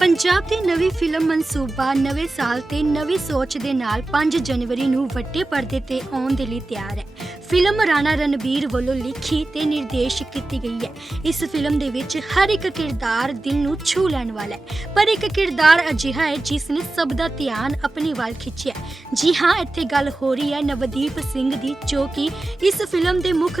ਪੰਜਾਬ ਦੀ ਨਵੀਂ ਫਿਲਮ ਮਨਸੂਬਾ ਨਵੇਂ ਸਾਲ ਤੇ ਨਵੀਂ ਸੋਚ ਦੇ ਨਾਲ 5 ਜਨਵਰੀ ਨੂੰ ਵੱਡੇ ਪਰਦੇ ਤੇ ਆਉਣ ਦੇ ਲਈ ਤਿਆਰ ਹੈ। ਫਿਲਮ ਰਾਣਾ ਰਣਬੀਰ ਵੱਲੋਂ ਲਿਖੀ ਤੇ ਨਿਰਦੇਸ਼ ਕੀਤੀ ਗਈ ਹੈ। ਇਸ ਫਿਲਮ ਦੇ ਵਿੱਚ ਹਰ ਇੱਕ ਕਿਰਦਾਰ ਦਿਲ ਨੂੰ ਛੂ ਲੈਣ ਵਾਲਾ ਹੈ। ਪਰ ਇੱਕ ਕਿਰਦਾਰ ਅਜਿਹਾ ਹੈ ਜਿਸ ਨੇ ਸਭ ਦਾ ਧਿਆਨ ਆਪਣੇ ਵੱਲ ਖਿੱਚਿਆ ਜੀ ਹਾਂ, ਇੱਥੇ ਗੱਲ ਹੋ ਰਹੀ ਹੈ ਨਵਦੀਪ ਸਿੰਘ ਦੀ, ਜੋ ਕਿ ਇਸ ਫਿਲਮ ਦੇ ਮੁੱਖ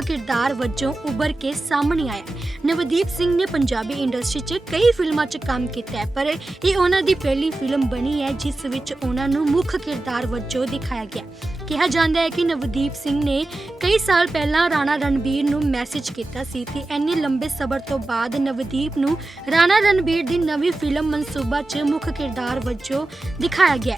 ਕਿਰਦਾਰ ਵਜੋਂ ਉੱਭਰ ਕੇ ਸਾਹਮਣੇ ਆਇਆ ਨਵਦੀਪ ਸਿੰਘ ਨੇ ਪੰਜਾਬੀ ਇੰਡਸਟਰੀ 'ਚ ਕਈ ਫਿਲਮਾਂ 'ਚ ਕੰਮ ਕੀਤਾ ਹੈ, ਪਰ ਇਹ ਉਹਨਾਂ ਦੀ ਪਹਿਲੀ ਫਿਲਮ ਬਣੀ ਹੈ, ਜਿਸ ਵਿੱਚ ਉਹਨਾਂ ਨੂੰ ਮੁੱਖ ਕਿਰਦਾਰ ਵਜੋਂ ਦਿਖਾਇਆ ਗਿਆ। ਕਿਹਾ ਜਾਂਦਾ ਹੈ ਕਿ ਨਵਦੀਪ ਸਿੰਘ ਨੇ ਕਈ ਸਾਲ ਪਹਿਲਾਂ ਰਾਣਾ ਰਣਬੀਰ ਨੂੰ ਮੈਸੇਜ ਕੀਤਾ ਸੀ ਤੇ ਇੰਨੇ ਲੰਬੇ ਸਬਰ ਤੋਂ ਬਾਅਦ ਨਵਦੀਪ ਨੂੰ ਰਾਣਾ ਰਣਬੀਰ ਦੀ ਨਵੀਂ ਫਿਲਮ ਮਨਸੂਬਾ 'ਚ ਮੁੱਖ ਕਿਰਦਾਰ ਵਜੋਂ ਦਿਖਾਇਆ ਗਿਆ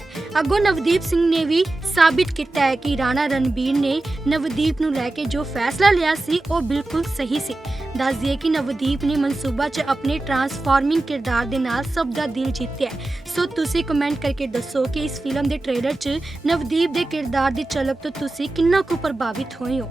ਅੱਗੋਂ ਨਵਦੀਪ ਸਿੰਘ ਨੇ ਵੀ ਸਾਬਿਤ ਕੀਤਾ ਹੈ ਕਿ ਰਾਣਾ ਰਣਬੀਰ ਨੇ ਨਵਦੀਪ ਨੂੰ ਲੈ ਕੇ ਜੋ ਫੈਸਲਾ ਲਿਆ ਸੀ, ਉਹ ਬਿਲਕੁਲ ਸਹੀ ਸੀ। ਦੱਸ ਦਈਏ ਕਿ ਨਵਦੀਪ ਨੇ ਮਨਸੂਬਾ 'ਚ ਆਪਣੇ ਟਰਾਂਸਫਾਰਮਿੰਗ ਕਿਰਦਾਰ ਦੇ ਨਾਲ ਸਭ ਦਾ ਦਿਲ ਜਿੱਤਿਆ ਸੋ ਤੁਸੀਂ ਕਮੈਂਟ ਕਰਕੇ ਦੱਸੋ ਕਿ ਇਸ ਫਿਲਮ ਦੇ ਟ੍ਰੇਲਰ 'ਚ ਨਵਦੀਪ ਦੇ ਕਿਰਦਾਰ ਦੀ ਝਲਕ ਤੋਂ ਤੁਸੀਂ ਕਿੰਨਾ ਕੁ ਪ੍ਰਭਾਵਿਤ ਹੋਏ ਹੋ?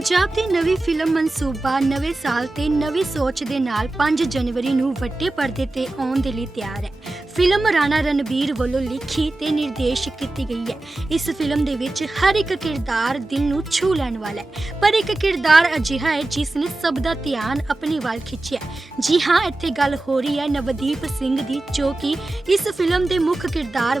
ਪੰਜਾਬ ਦੀ ਨਵੀਂ ਫਿਲਮ ਮਨਸੂਬਾ ਨਵੇਂ ਸਾਲ ਤੇ ਨਵੀਂ ਸੋਚ ਦੇ ਨਾਲ 5 ਜਨਵਰੀ ਨੂੰ ਵੱਡੇ ਪਰਦੇ ਤੇ ਆਉਣ ਦੇ ਲਈ ਤਿਆਰ ਹੈ। ਫਿਲਮ ਰਾਣਾ ਰਣਬੀਰ ਵੱਲੋਂ ਲਿਖੀ ਤੇ ਨਿਰਦੇਸ਼ ਕੀਤੀ ਗਈ ਹੈ। ਇਸ ਫਿਲਮ ਦੇ ਵਿੱਚ ਹਰ ਇੱਕ ਕਿਰਦਾਰ ਦਿਲ ਨੂੰ ਛੂ ਲੈਣ ਵਾਲਾ ਹੈ। ਪਰ ਇੱਕ ਕਿਰਦਾਰ ਅਜਿਹਾ ਹੈ ਜਿਸ ਨੇ ਸਭ ਦਾ ਧਿਆਨ ਆਪਣੇ ਵੱਲ ਖਿੱਚਿਆ ਜੀ ਹਾਂ, ਇੱਥੇ ਗੱਲ ਹੋ ਰਹੀ ਹੈ ਨਵਦੀਪ ਸਿੰਘ ਦੀ, ਜੋ ਕਿ ਇਸ ਫਿਲਮ ਦੇ ਮੁੱਖ ਕਿਰਦਾਰ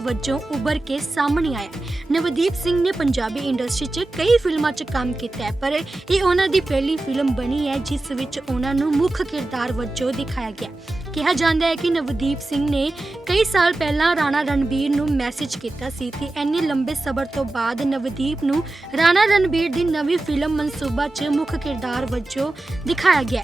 ਵਜੋਂ ਉੱਭਰ ਕੇ ਸਾਹਮਣੇ ਆਇਆ ਨਵਦੀਪ ਸਿੰਘ ਨੇ ਪੰਜਾਬੀ ਇੰਡਸਟਰੀ 'ਚ ਕਈ ਫਿਲਮਾਂ 'ਚ ਕੰਮ ਕੀਤਾ ਹੈ, ਪਰ ਇਹ ਉਹਨਾਂ ਦੀ ਪਹਿਲੀ ਫਿਲਮ ਬਣੀ ਹੈ, ਜਿਸ ਵਿੱਚ ਉਹਨਾਂ ਨੂੰ ਮੁੱਖ ਕਿਰਦਾਰ ਵਜੋਂ ਦਿਖਾਇਆ ਗਿਆ। ਕਿਹਾ ਜਾਂਦਾ ਹੈ ਕਿ ਨਵਦੀਪ ਸਿੰਘ ਨੇ ਕਈ ਸਾਲ ਪਹਿਲਾਂ ਰਾਣਾ ਰਣਬੀਰ ਨੂੰ ਮੈਸੇਜ ਕੀਤਾ ਸੀ ਤੇ ਇੰਨੇ ਲੰਬੇ ਸਬਰ ਤੋਂ ਬਾਅਦ ਨਵਦੀਪ ਨੂੰ ਰਾਣਾ ਰਣਬੀਰ ਦੀ ਨਵੀਂ ਫਿਲਮ ਮਨਸੂਬਾ 'ਚ ਮੁੱਖ ਕਿਰਦਾਰ ਵਜੋਂ ਦਿਖਾਇਆ ਗਿਆ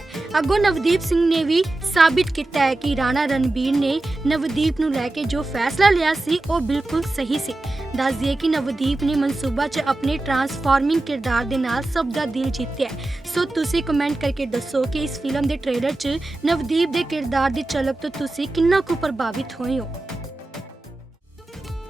ਅੱਗੋਂ ਨਵਦੀਪ ਸਿੰਘ ਨੇ ਵੀ ਸਾਬਿਤ ਕੀਤਾ ਹੈ ਕਿ ਰਾਣਾ ਰਣਬੀਰ ਨੇ ਨਵਦੀਪ ਨੂੰ ਲੈ ਕੇ ਜੋ ਫੈਸਲਾ ਲਿਆ ਸੀ, ਉਹ ਬਿਲਕੁਲ ਸਹੀ ਸੀ। ਦੱਸ ਦਈਏ ਕਿ ਨਵਦੀਪ ਨੇ ਮਨਸੂਬਾ 'ਚ ਆਪਣੇ ਟਰਾਂਸਫਾਰਮਿੰਗ ਕਿਰਦਾਰ ਦੇ ਨਾਲ ਸਭ ਦਾ ਦਿਲ ਜਿੱਤਿਆ ਸੋ ਤੁਸੀਂ ਕਮੈਂਟ ਕਰਕੇ ਦੱਸੋ ਕਿ ਇਸ ਫਿਲਮ ਦੇ ਟ੍ਰੇਲਰ 'ਚ ਨਵਦੀਪ ਦੇ ਕਿਰਦਾਰ ਦੀ ਝਲਕ ਤੋਂ ਤੁਸੀਂ ਕਿੰਨਾ ਕੁ ਪ੍ਰਭਾਵਿਤ ਹੋਏ ਹੋ?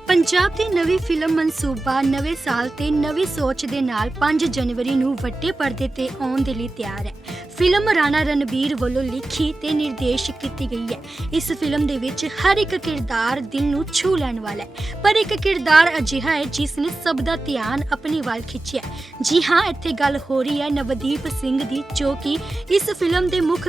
ਪੰਜਾਬ ਦੀ ਨਵੀਂ ਫਿਲਮ ਮਨਸੂਬਾ ਨਵੇਂ ਸਾਲ ਤੇ ਨਵੀਂ ਸੋਚ ਦੇ ਨਾਲ 5 ਜਨਵਰੀ ਨੂੰ ਵੱਡੇ ਪਰਦੇ ਤੇ ਆਉਣ ਦੇ ਲਈ ਤਿਆਰ ਹੈ। ਫਿਲਮ ਰਾਣਾ ਰਣਬੀਰ ਵੱਲੋਂ ਲਿਖੀ ਤੇ ਨਿਰਦੇਸ਼ ਕੀਤੀ ਗਈ ਹੈ। ਇਸ ਫਿਲਮ ਦੇ ਵਿੱਚ ਹਰ ਇੱਕ ਕਿਰਦਾਰ ਦਿਲ ਨੂੰ ਛੂ ਲੈਣ ਵਾਲਾ ਹੈ। ਪਰ ਇੱਕ ਕਿਰਦਾਰ ਅਜਿਹਾ ਹੈ ਜਿਸ ਨੇ ਸਭ ਦਾ ਧਿਆਨ ਆਪਣੇ ਵੱਲ ਖਿੱਚਿਆ ਜੀ ਹਾਂ, ਇੱਥੇ ਗੱਲ ਹੋ ਰਹੀ ਹੈ ਨਵਦੀਪ ਸਿੰਘ ਦੀ, ਜੋ ਕਿ ਇਸ ਫਿਲਮ ਦੇ ਮੁੱਖ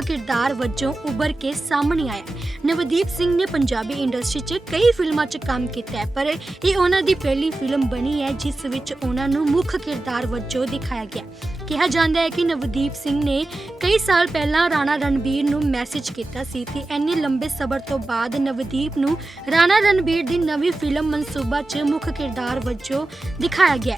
ਕਿਰਦਾਰ ਵਜੋਂ ਉੱਭਰ ਕੇ ਸਾਹਮਣੇ ਆਇਆ ਨਵਦੀਪ ਸਿੰਘ ਨੇ ਪੰਜਾਬੀ ਇੰਡਸਟਰੀ 'ਚ ਕਈ ਫਿਲਮਾਂ 'ਚ ਕੰਮ ਕੀਤਾ ਹੈ, ਪਰ ਇਹ ਉਹਨਾਂ ਦੀ ਪਹਿਲੀ ਫਿਲਮ ਬਣੀ ਹੈ, ਜਿਸ ਵਿੱਚ ਉਹਨਾਂ ਨੂੰ ਮੁੱਖ ਕਿਰਦਾਰ ਵਜੋਂ ਦਿਖਾਇਆ ਗਿਆ। ਕਿਹਾ ਜਾਂਦਾ ਹੈ ਕਿ ਨਵਦੀਪ ਸਿੰਘ ਨੇ ਕਈ ਸਾਲ ਪਹਿਲਾਂ ਰਾਣਾ ਰਣਬੀਰ ਨੂੰ ਮੈਸੇਜ ਕੀਤਾ ਸੀ ਤੇ ਇੰਨੇ ਲੰਬੇ ਸਬਰ ਤੋਂ ਬਾਅਦ ਨਵਦੀਪ ਨੂੰ ਰਾਣਾ ਰਣਬੀਰ ਦੀ ਨਵੀਂ ਫਿਲਮ ਮਨਸੂਬਾ 'ਚ ਮੁੱਖ ਕਿਰਦਾਰ ਵਜੋਂ ਦਿਖਾਇਆ ਗਿਆ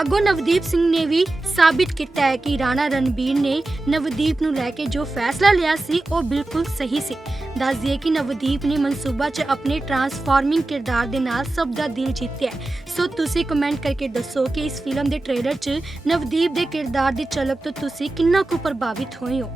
ਅੱਗੋਂ ਨਵਦੀਪ ਸਿੰਘ ਨੇ ਵੀ ਸਾਬਿਤ ਕੀਤਾ ਹੈ ਕਿ ਰਾਣਾ ਰਣਬੀਰ ਨੇ ਨਵਦੀਪ ਨੂੰ ਲੈ ਕੇ ਜੋ ਫੈਸਲਾ ਲਿਆ ਸੀ, ਉਹ ਬਿਲਕੁਲ ਸਹੀ ਸੀ। ਦੱਸ ਦਈਏ ਕਿ ਨਵਦੀਪ ਨੇ ਮਨਸੂਬਾ 'ਚ ਆਪਣੇ ਟਰਾਂਸਫਾਰਮਿੰਗ ਕਿਰਦਾਰ ਦੇ ਨਾਲ ਸਭ ਦਾ ਦਿਲ ਜਿੱਤਿਆ ਸੋ ਤੁਸੀਂ ਕਮੈਂਟ ਕਰਕੇ ਦੱਸੋ ਕਿ ਇਸ ਫਿਲਮ ਦੇ ਟ੍ਰੇਲਰ 'ਚ ਨਵਦੀਪ ਦੇ ਕਿਰਦਾਰ ਦੀ ਝਲਕ ਤੋਂ ਤੁਸੀਂ ਕਿੰਨਾ ਕੁ ਪ੍ਰਭਾਵਿਤ ਹੋਏ ਹੋ?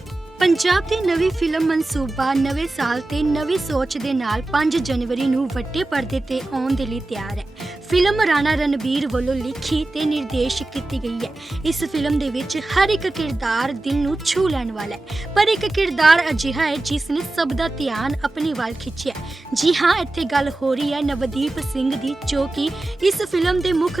ਪੰਜਾਬ ਦੀ ਨਵੀਂ ਫਿਲਮ ਮਨਸੂਬਾ ਨਵੇਂ ਸਾਲ ਤੇ ਨਵੀਂ ਸੋਚ ਦੇ ਨਾਲ 5 ਜਨਵਰੀ ਨੂੰ ਵੱਡੇ ਪਰਦੇ ਤੇ ਆਉਣ ਦੇ ਲਈ ਤਿਆਰ ਹੈ। ਫਿਲਮ ਰਾਣਾ ਰਣਬੀਰ ਵੱਲੋਂ ਲਿਖੀ ਤੇ ਨਿਰਦੇਸ਼ ਕੀਤੀ ਗਈ ਹੈ। ਇਸ ਫਿਲਮ ਦੇ ਵਿੱਚ ਹਰ ਇੱਕ ਕਿਰਦਾਰ ਦਿਲ ਨੂੰ ਛੂ ਲੈਣ ਵਾਲਾ ਹੈ। ਪਰ ਇੱਕ ਕਿਰਦਾਰ ਅਜਿਹਾ ਹੈ ਜਿਸ ਨੇ ਸਭ ਦਾ ਧਿਆਨ ਆਪਣੇ ਵੱਲ ਖਿੱਚਿਆ ਜੀ ਹਾਂ, ਇੱਥੇ ਗੱਲ ਹੋ ਰਹੀ ਹੈ ਨਵਦੀਪ ਸਿੰਘ ਦੀ, ਜੋ ਕਿ ਇਸ ਫਿਲਮ ਦੇ ਮੁੱਖ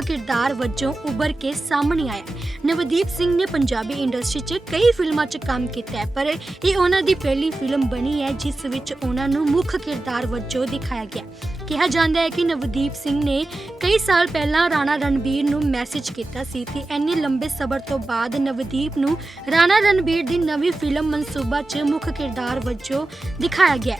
ਕਿਰਦਾਰ ਵਜੋਂ ਉੱਭਰ ਕੇ ਸਾਹਮਣੇ ਆਇਆ ਨਵਦੀਪ ਸਿੰਘ ਨੇ ਪੰਜਾਬੀ ਇੰਡਸਟਰੀ 'ਚ ਕਈ ਫਿਲਮਾਂ 'ਚ ਕੰਮ ਕੀਤਾ ਹੈ, ਪਰ ਇਹ ਉਹਨਾਂ ਦੀ ਪਹਿਲੀ ਫਿਲਮ ਬਣੀ ਹੈ, ਜਿਸ ਵਿੱਚ ਉਹਨਾਂ ਨੂੰ ਮੁੱਖ ਕਿਰਦਾਰ ਵਜੋਂ ਦਿਖਾਇਆ ਗਿਆ ਕਿਹਾ ਜਾਂਦਾ ਹੈ ਕਿ ਨਵਦੀਪ ਸਿੰਘ ਨੇ ਕਈ ਸਾਲ ਪਹਿਲਾਂ ਰਾਣਾ ਰਣਬੀਰ ਨੂੰ ਮੈਸੇਜ ਕੀਤਾ ਸੀ ਤੇ ਇੰਨੇ ਲੰਬੇ ਸਬਰ ਤੋਂ ਬਾਅਦ ਨਵਦੀਪ ਨੂੰ ਰਾਣਾ ਰਣਬੀਰ ਦੀ ਨਵੀਂ ਫਿਲਮ ਮਨਸੂਬਾ 'ਚ ਮੁੱਖ ਕਿਰਦਾਰ ਵਜੋਂ ਦਿਖਾਇਆ ਗਿਆ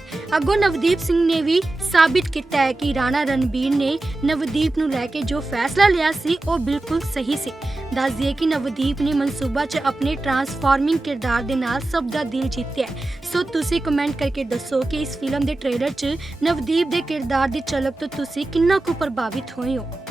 ਅੱਗੋਂ ਨਵਦੀਪ ਸਿੰਘ ਨੇ ਵੀ ਸਾਬਿਤ ਕੀਤਾ ਹੈ ਕਿ ਰਾਣਾ ਰਣਬੀਰ ਨੇ ਨਵਦੀਪ ਨੂੰ ਲੈ ਕੇ ਜੋ ਫੈਸਲਾ ਲਿਆ ਸੀ, ਉਹ ਬਿਲਕੁਲ ਸਹੀ ਸੀ। ਦੱਸ ਦਈਏ ਕਿ ਨਵਦੀਪ ਨੇ ਮਨਸੂਬਾ 'ਚ ਆਪਣੇ ਟਰਾਂਸਫਾਰਮਿੰਗ ਕਿਰਦਾਰ ਦੇ ਨਾਲ ਸਭ ਦਾ ਦਿਲ ਜਿੱਤਿਆ ਸੋ ਤੁਸੀਂ ਕਮੈਂਟ ਕਰਕੇ ਦੱਸੋ ਕਿ ਇਸ ਫਿਲਮ ਦੇ ਟ੍ਰੇਲਰ 'ਚ ਨਵਦੀਪ ਦੇ ਕਿਰਦਾਰ ਦੀ ਝਲਕ ਤੋਂ ਤੁਸੀਂ ਕਿੰਨਾ ਕੁ ਪ੍ਰਭਾਵਿਤ ਹੋਏ ਹੋ?